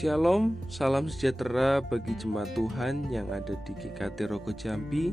Shalom, salam sejahtera bagi jemaat Tuhan yang ada di GKT Rogo Jambi.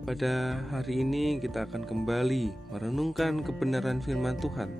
Pada hari ini kita akan kembali merenungkan kebenaran firman Tuhan.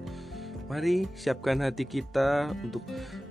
Mari siapkan hati kita untuk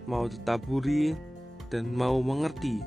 mau ditaburi dan mau mengerti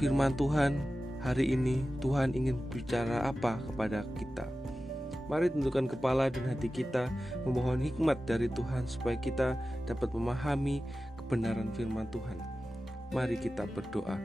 firman Tuhan hari ini. Tuhan ingin bicara apa kepada kita. Mari tentukan kepala dan hati kita memohon hikmat dari Tuhan supaya kita dapat memahami kebenaran firman Tuhan. Mari kita berdoa.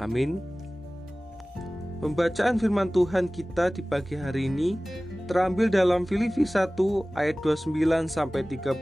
Amin. Pembacaan firman Tuhan kita di pagi hari ini terambil dalam Filipi 1 ayat 29 sampai 30.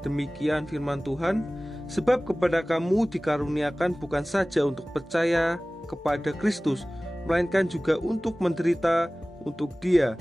Demikian firman Tuhan, sebab kepada kamu dikaruniakan bukan saja untuk percaya kepada Kristus, melainkan juga untuk menderita untuk Dia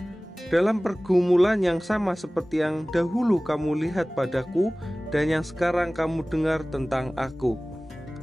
dalam pergumulan yang sama seperti yang dahulu kamu lihat padaku dan yang sekarang kamu dengar tentang aku.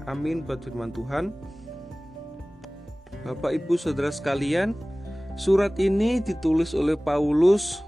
Amin buat firman Tuhan. Bapak Ibu Saudara sekalian, surat ini ditulis oleh Paulus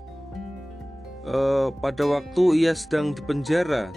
eh, pada waktu ia sedang dipenjara.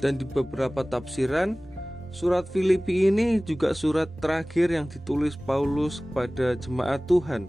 Dan di beberapa tafsiran Surat Filipi ini juga surat terakhir yang ditulis Paulus kepada jemaat Tuhan.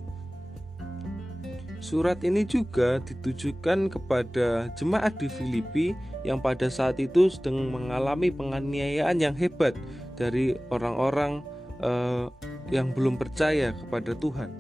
Surat ini juga ditujukan kepada jemaat di Filipi yang pada saat itu sedang mengalami penganiayaan yang hebat dari orang-orang uh, yang belum percaya kepada Tuhan.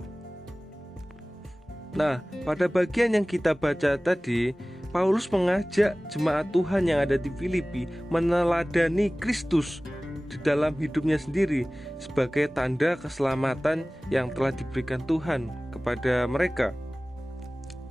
Nah, pada bagian yang kita baca tadi, Paulus mengajak jemaat Tuhan yang ada di Filipi meneladani Kristus di dalam hidupnya sendiri sebagai tanda keselamatan yang telah diberikan Tuhan kepada mereka.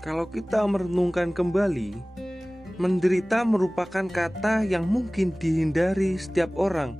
Kalau kita merenungkan kembali, menderita merupakan kata yang mungkin dihindari setiap orang,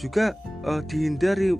juga uh, dihindari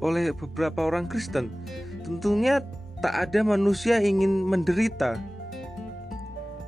oleh beberapa orang Kristen. Tentunya tak ada manusia ingin menderita.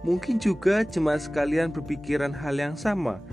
Mungkin juga jemaat sekalian berpikiran hal yang sama,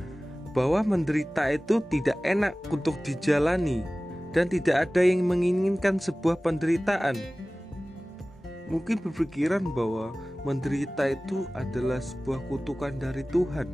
bahwa menderita itu tidak enak untuk dijalani dan tidak ada yang menginginkan sebuah penderitaan. Mungkin berpikiran bahwa menderita itu adalah sebuah kutukan dari Tuhan.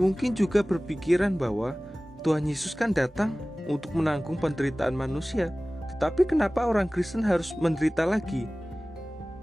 Mungkin juga berpikiran bahwa Tuhan Yesus kan datang untuk menanggung penderitaan manusia. Tetapi kenapa orang Kristen harus menderita lagi?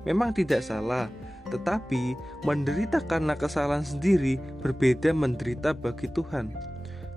Memang tidak salah, tetapi menderita karena kesalahan sendiri berbeda menderita bagi Tuhan.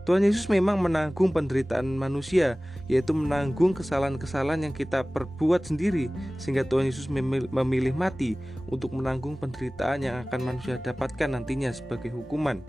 Tuhan Yesus memang menanggung penderitaan manusia, yaitu menanggung kesalahan-kesalahan yang kita perbuat sendiri, sehingga Tuhan Yesus memilih mati untuk menanggung penderitaan yang akan manusia dapatkan nantinya sebagai hukuman.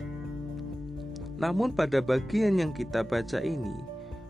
Namun, pada bagian yang kita baca ini,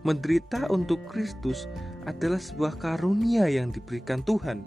menderita untuk Kristus adalah sebuah karunia yang diberikan Tuhan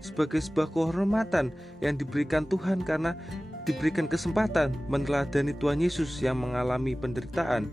sebagai sebuah kehormatan yang diberikan Tuhan karena diberikan kesempatan meneladani Tuhan Yesus yang mengalami penderitaan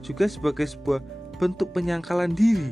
juga sebagai sebuah bentuk penyangkalan diri.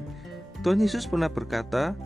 Tuhan Yesus pernah berkata,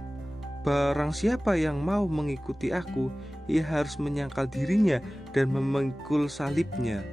Barang siapa yang mau mengikuti aku, ia harus menyangkal dirinya dan memengkul salibnya.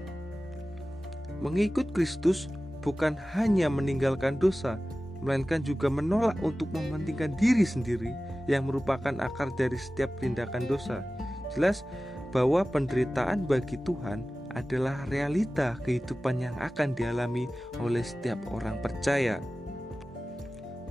Mengikut Kristus bukan hanya meninggalkan dosa, melainkan juga menolak untuk mementingkan diri sendiri yang merupakan akar dari setiap tindakan dosa. Jelas bahwa penderitaan bagi Tuhan adalah realita kehidupan yang akan dialami oleh setiap orang percaya.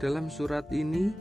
Dalam surat ini,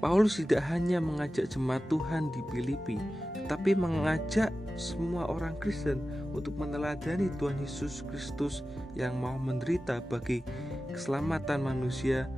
Paulus tidak hanya mengajak jemaat Tuhan di Filipi, tetapi mengajak semua orang Kristen untuk meneladani Tuhan Yesus Kristus yang mau menderita bagi keselamatan manusia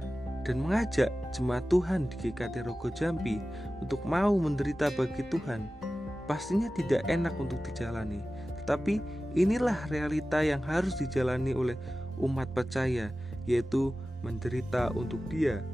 dan mengajak jemaat Tuhan di GKT Rogo Jambi untuk mau menderita bagi Tuhan. Pastinya tidak enak untuk dijalani, tetapi inilah realita yang harus dijalani oleh umat percaya, yaitu menderita untuk Dia.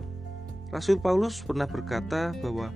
Rasul Paulus pernah berkata bahwa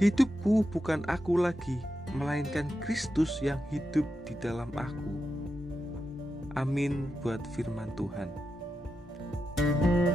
hidupku bukan aku lagi, melainkan Kristus yang hidup di dalam aku. Amin buat firman Tuhan. thank you